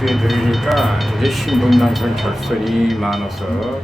뉴스에 들으니까 이제 신분당선 결선이 많아서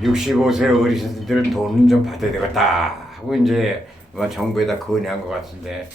65세 어르신들 돈좀 받아야 되겠다 하고 이제 아마 정부에다 건의한 것 같은데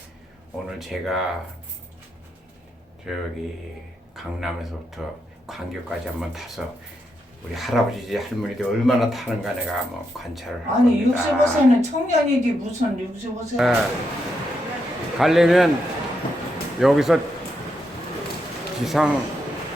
오늘 제가 저기 강남에서부터 광교까지 한번 타서 우리 할아버지 할머니들 얼마나 타는가 내가 한번 관찰을 할 아니 겁니다. 65세는 청년이지 무슨 65세 아, 가려면 여기서 지상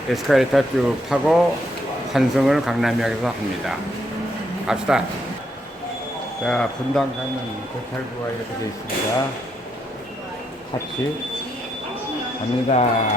에스카레이터 쭉 타고 환승을 강남역에서 합니다. 갑시다. 자, 분당 가면 고탈구가 이렇게 되어 있습니다. 같이 갑니다.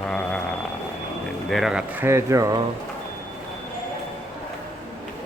아, 내려가 타야죠.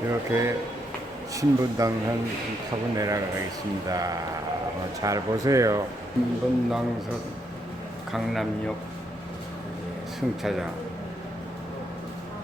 이렇게 신분당선 타고 내려가겠습니다. 어, 잘 보세요. 신분당선 강남역 승차장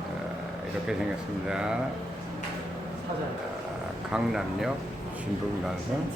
어, 이렇게 생겼습니다. 어, 강남역 신분당선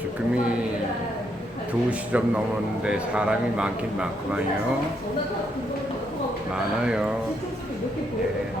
지금이 2시 좀 넘었는데 사람이 많긴 많구만요. 많아요. 예.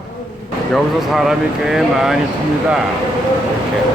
여기서 사람이 꽤 많이 탑니다. 이렇게.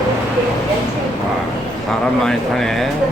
와, 사람 많이 타네.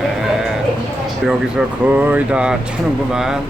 예. 여기서 거의 다 차는구만.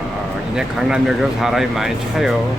어, 이제 강남역에서 사람이 많이 차요.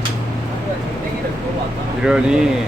이러니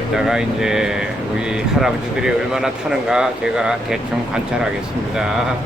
이따가 이제 우리 할아버지들이 얼마나 타는가 제가 대충 관찰하겠습니다.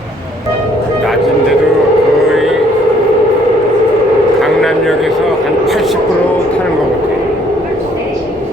낮인데도 거의 강남역에서 한 80% 타는 것 같아요.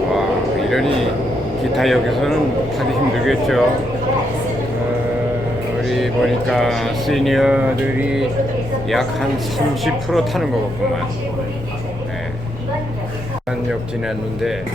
와, 이러니 기타역에서는 타기 힘들겠죠. 어, 우리 보니까 시니어들이 약 한 30% 타는 것 같구만. 네. 한역 지났는데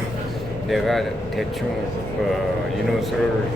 내가 대충 어, 인원수를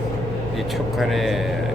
이 척칸에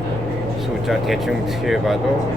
숫자 대충 세봐도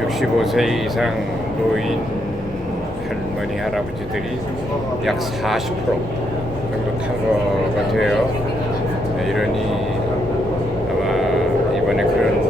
65세 이상 노인 할머니 할아버지들이 약 40% 정도 탄것 같아요. 네, 이러니 아마 이번에 그런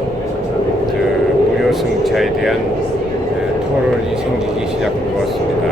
저 무료 승차에 대한 에, 토론이 생기기 시작한 것 같습니다.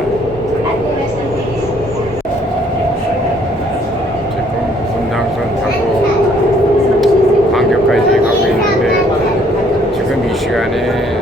지금 분당선 타고 광교까지 가고 있는데 지금 이 시간에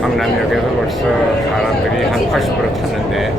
강남역에서 벌써 사람들이 한 80% 탔는데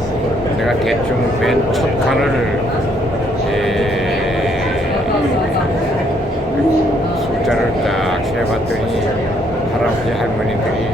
내가 대충 맨 첫 칸을 예, 숫자를 딱 세봤더니 할아버지 할머니들이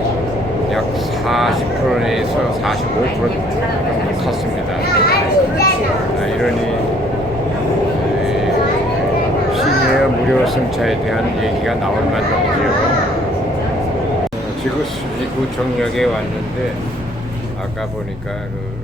약 40%에서 45% 정도 탔습니다. 아, 이러니 에, 시내 무료 승차에 대한 얘기가 나올 만큼이죠. 어, 지금 수지구청역에 왔는데 아까 보니까 그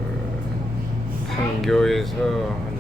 판교에서 한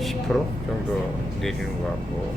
10% 정도 내리는 것 같고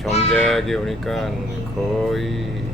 정작에 오니까 거의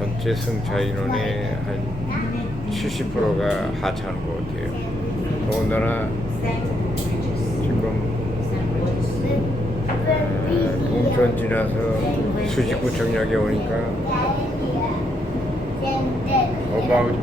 전체 승차 인원의 한 70%가 하차하는 것 같아요. 더군다나 지금 어, 동천 지나서 수지구청역에 오니까 어바웃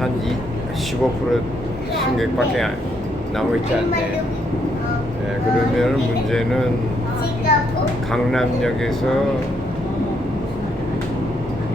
한15% 승객밖에 안- 남아있지 않네. 네, 그러면 문제는 강남역에서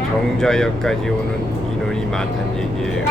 정자역까지 오는 인원이 많다는 얘기예요.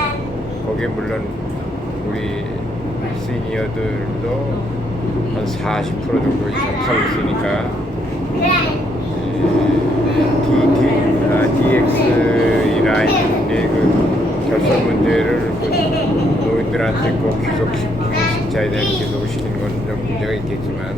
거기에 물론 우리 시니어들도 한 40% 정도 이상 타고 있으니까 DT, 아, DX 이 라인의 그 결선 문제를 그 노인들한테 꼭 귀속 신차에 대한 귀속을 시키는 건 좀 문제가 있겠지만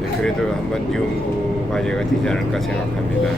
네, 그래도 한번 연구 과제가 되지 않을까 생각합니다.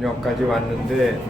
역까지 왔는데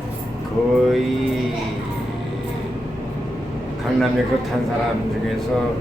거의 강남역에서 탄 사람 중에서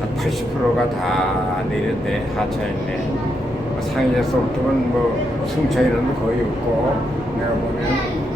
한 80%가 다 내렸네 하차했네. 뭐 상위에서부터는 뭐 승차 인원도 거의 없고 내가 보면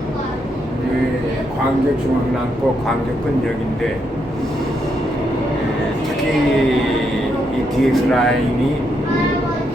예, 광교 중앙남고 광교 끝역인데 예, 특히 이 DX 라인이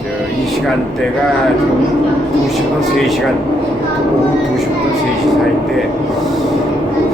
저이 시간대가 좀 2시부터 3시간 오후 2시부터 3시 사이인데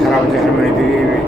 할아버지 할머니들이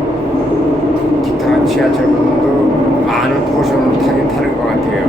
기타 지하철 부분도 많은 포션을 타긴 타는 것 같아요.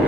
어,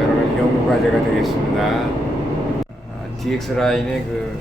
여러 가지 연구 과제가 되겠습니다. 아, DX 라인의 그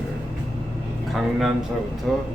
강남서부터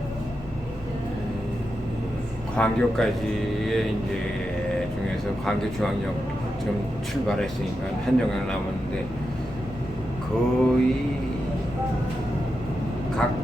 음, 광교까지의 이제 중에서 광교중앙역 좀 출발했으니까 한정강 남았는데 거의 각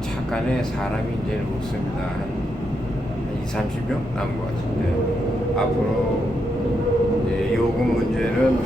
차간에 사람이 이제 없습니다. 한 2, 30명 남은 것 같은데 앞으로 이제 요금 문제는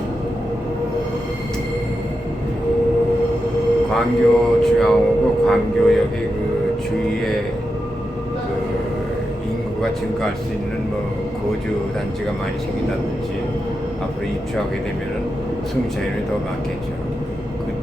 광교 중앙호고 광교역이 그 주위에 그 인구가 증가할 수 있는 뭐 거주 단지가 많이 생긴다든지 앞으로 입주하게 되면은 승차인이 더 많겠죠.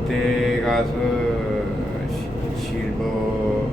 그때 가서 시- 실버들의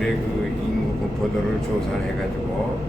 그 인구 분포도를 조사를 해가지고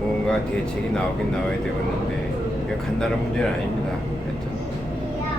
뭔가 대책이 나오긴 나와야 되겠는데 간단한 문제는 아닙니다. 하여튼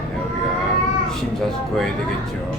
네, 우리가 심사숙고해야 되겠죠.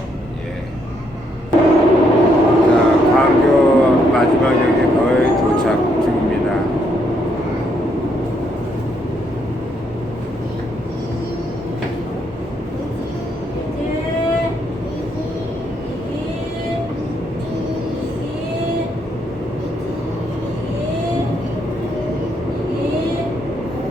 예. 자, 광교 마지막 역에 거의 도착 중입니다.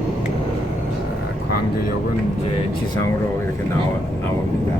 아, 광교역은 이제 지상으로 이렇게 나오, 나옵니다.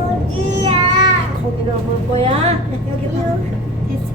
여기야. 거기로 볼 거야? 여기 봐. 됐어.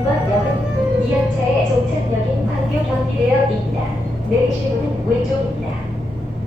이번 역은 이열차의 종착역인 광교 경기대역입니다. 내리실 문은 왼쪽입니다.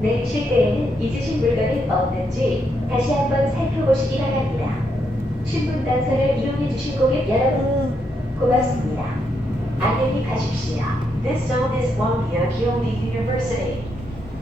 내리실 때에는 잊으신 물건은 없는지 다시 한번 살펴보시기 바랍니다. 신분 단서를 이용해 주신 고객 여러분 고맙습니다. 안녕히 가십시오. This zone is Wangya Gyeonggi University.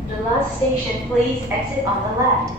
The last station, please exit on the left.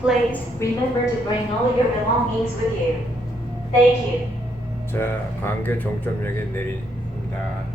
Please remember to bring all your belongings with you. Thank you. 자, 광교 종점역에 내립니다.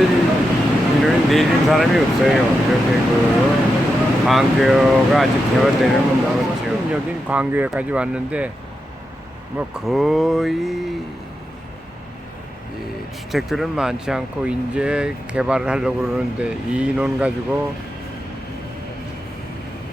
이런 내리는 사람이 없어요. 이렇게 그 광교가 아직 개발되는 뭐 여긴 광교에까지 왔는데 뭐 거의 이 주택들은 많지 않고 이제 개발을 하려고 그러는데 이 인원 가지고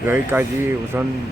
여기까지 우선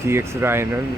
DX 라인을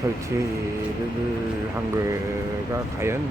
설치를 한 거가 과연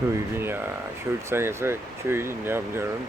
효율이냐 효율상에서 효율이 있냐 하면은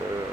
어,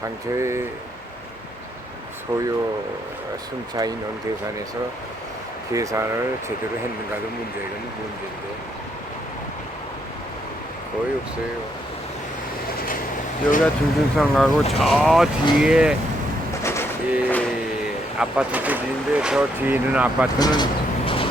당초에 소요 승차 인원 계산에서 계산을 제대로 했는가도 문제는 문제인데 거의 없어요. 여기가 중등상하고 저 뒤에 이 아파트들인데 저 뒤에 있는 아파트는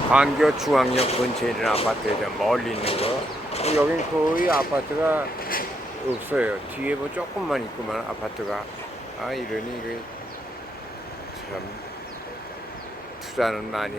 광교 중앙역 근처에 있는 아파트죠. 멀리 있는 거. 여긴 거의 아파트가 없어요. 뒤에 뭐 조금만 있구만 아파트가. 아 이러니 이게 참 투자는 많이.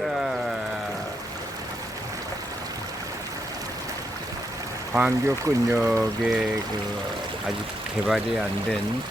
광교 끝역에 그 아직 개발이 안 된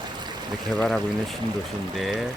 개발하고 있는 신도시인데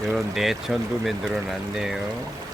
이런 내천도 만들어 놨네요.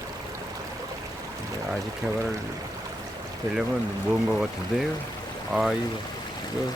아직 개발을 되려면 먼 것 같은데요. 아 이거 이거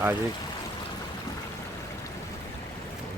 아직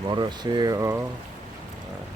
멀었어요. 아,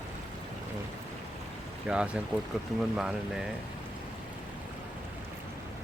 어, 야생꽃 같은 건 많으네.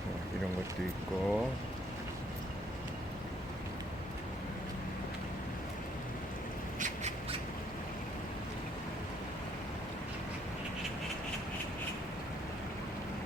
어, 이런 것도 있고.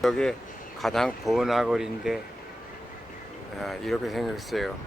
여기 가장 번화거리인데 아, 이렇게 생겼어요.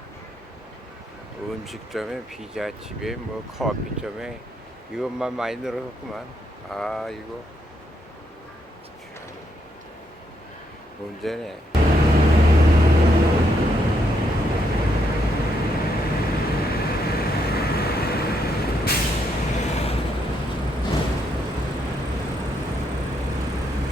음식점에 피자집에 뭐 커피점에 이것만 많이 늘어섰구만. 아 이거 참 문제네.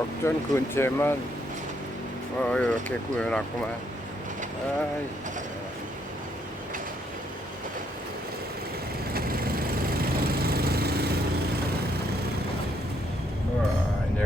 역전 근처에만 어, 이렇게 꾸며놨구만. 아이.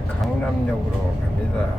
강남역으로 갑니다.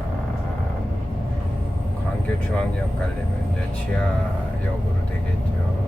광교중앙역 가려면 이제 지하역으로 되겠죠.